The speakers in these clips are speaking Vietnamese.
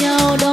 trao đó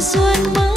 xuân mới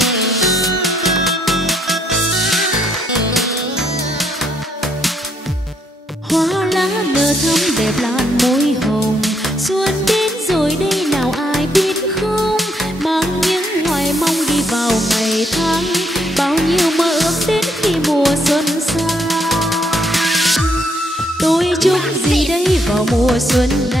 mùa xuân này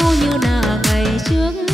nhau như là ngày trước.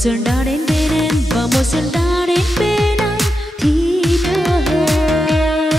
xuân đã đến bên em và mùa xuân đã đến bên anh thì nữa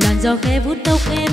làn gió khẽ vuốt tóc em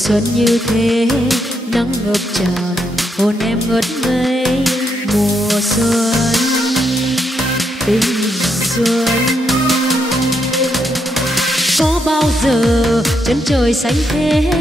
xuân như thế, nắng ngập tràn, hồn em ngất ngây. Mùa xuân, tình xuân. Có bao giờ chân trời xanh thế,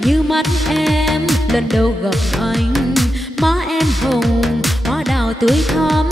như mắt em lần đầu gặp anh? Má em hồng, hoa đào tươi thắm,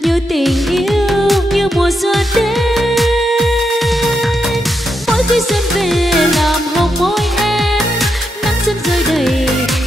như tình yêu như mùa xuân đến.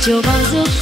就把这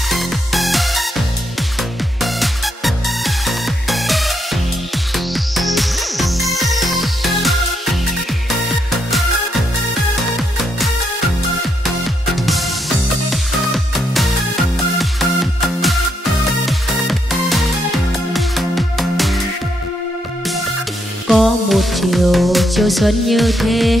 chiều xuân như thế,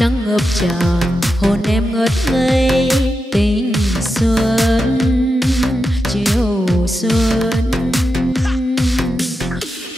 nắng ngập trào hồn em ngất ngây. Tình xuân, chiều xuân.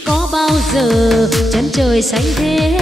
Có bao giờ chân trời xanh thế,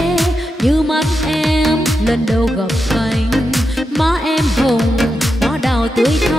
như mắt em lần đầu gặp anh? Má em hồng, má đào tươi thắm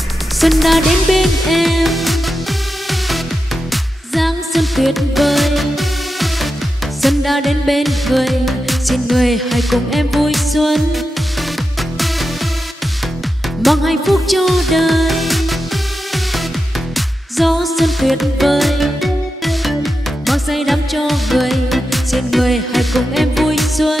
cười hãy cùng em vui xuân.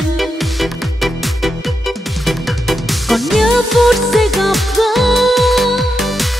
Còn nhớ phút giây gặp gỡ,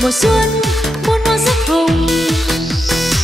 mùa xuân, muôn hoa sắc hồng.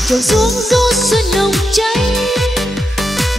Chiều xuống gió xuân nồng cháy,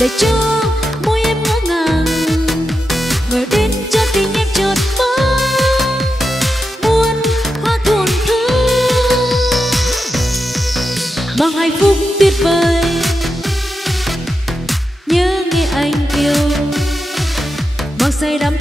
để cho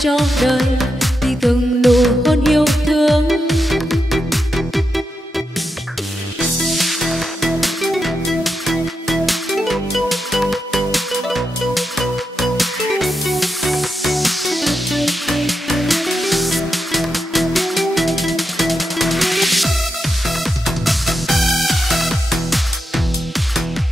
cho đời.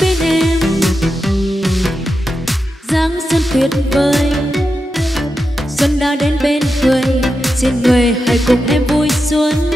Bên em. Dáng xuân tuyệt vời, xuân đã đến bên người. Xin người hãy cùng em vui xuân.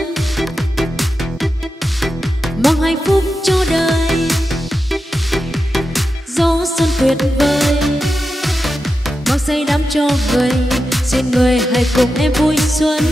Mong hạnh phúc cho đời. Gió xuân tuyệt vời, mong say đắm cho người. Xin người hãy cùng em vui xuân.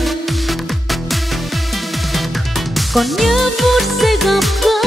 Còn nhớ phút giây gặp gỡ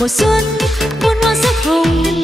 mùa xuân, muôn hoa sắc hồng.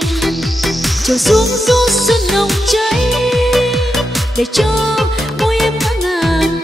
Chiều xuống gió xuân nồng cháy, để cho môi em ngỡ ngàng.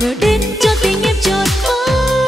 Ngờ đến cho tình em chợt mơ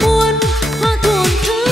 muôn hoa thuần thơ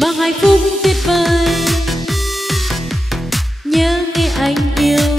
bằng hạnh phúc tuyệt vời, nhớ nghe anh yêu.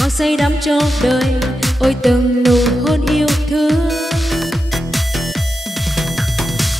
Mang say đắm cho đời, ôi từng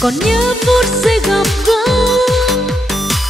còn nhớ phút giây gặp gỡ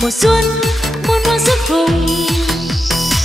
mùa xuân, muôn hoa sắc hồng.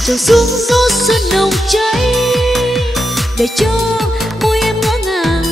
Chiều xuống gió xuân nồng cháy. Để cho môi em ngỡ ngàng.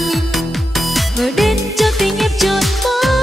Ngờ đến cho tình em chợt vỡ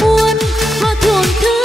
muôn hoa thuần thứ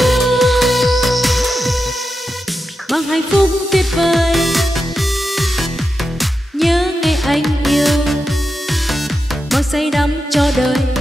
mang hạnh phúc tuyệt vời. Nhớ ngày anh yêu. Mang say đắm cho đời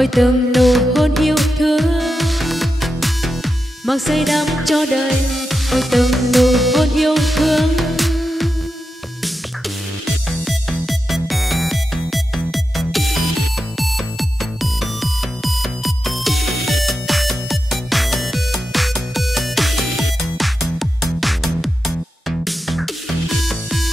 ôi từng nụ hôn yêu thương mang say đắm cho đời.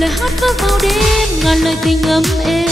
lời hát vỡ vào đêm ngàn lời tình ấm êm.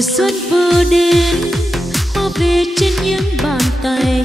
mùa xuân vừa đến hoa về trên những bàn tay.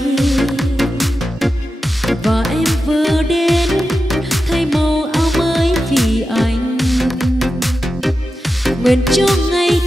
Và em vừa đến, thay màu áo mới vì anh. Nguyện cho ngày